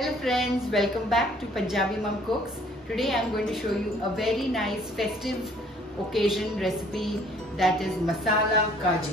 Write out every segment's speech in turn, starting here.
Hello friends, welcome back to Punjabi Mum Cooks. Today I'm going to show you a very nice festive occasion recipe that is masala kaju.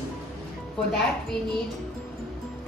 For that we need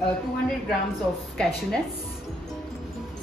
uh, 200 grams of cashew nuts,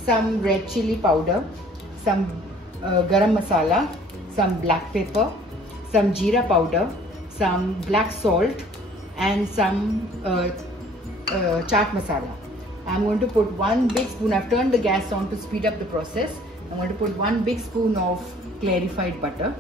some red chili powder, some uh, garam masala, some black pepper, some jeera powder, some black salt and some uh, uh, chaat masala. I'm going to put one big spoon, I've turned the gas on to speed up the process. I'm going to put one big spoon of clarified butter.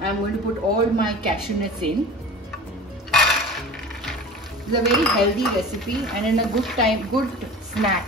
I'm going to put all my cashew nuts in. It's a very healthy recipe and in a good time, good snack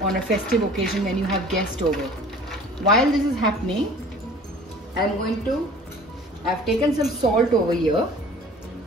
on a festive occasion when you have guests over. While this is happening, I'm going to, I've taken some salt over here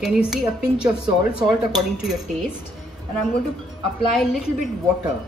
can you see a pinch of salt, salt according to your taste. And I'm going to apply a little bit water.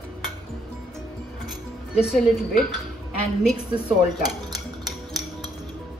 Just a little bit and mix the salt up.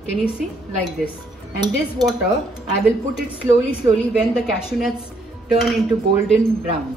Can you see? Like this. And this water, I will put it slowly, slowly when the cashew nuts turn into golden brown.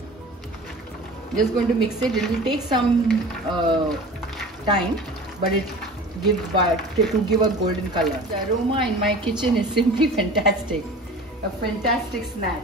Just going to mix it. It will take some uh, time, but it give to give a golden color. The aroma in my kitchen is simply fantastic a fantastic snack.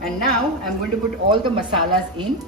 And now I'm going to put all the masalas in.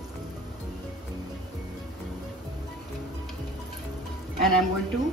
And I'm going to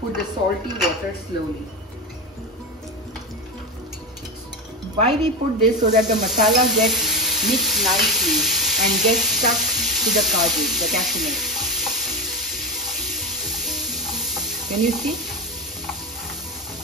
put the salty water slowly. Why we put this so that the masala gets mixed nicely and gets stuck to the kaju, the nut. Can you see?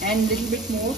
And little bit more.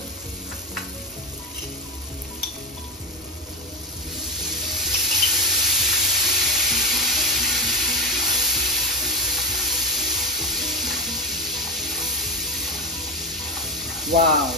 Wow.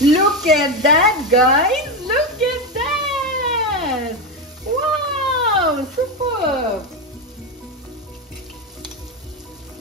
Look at that, guys. Look at that. Wow, superb.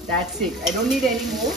That's it. I don't need any more.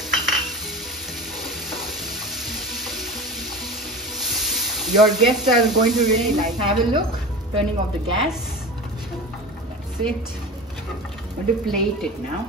Your guests are going to really like. Have a look. Turning off the gas. That's it. I'm going to plate it now.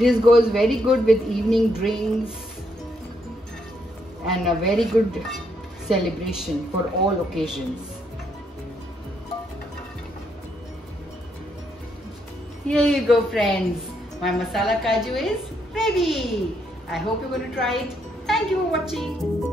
This goes very good with evening drinks and a very good celebration for all occasions. Here you go friends. My masala kaju is ready. I hope you're going to try it. Thank you for watching.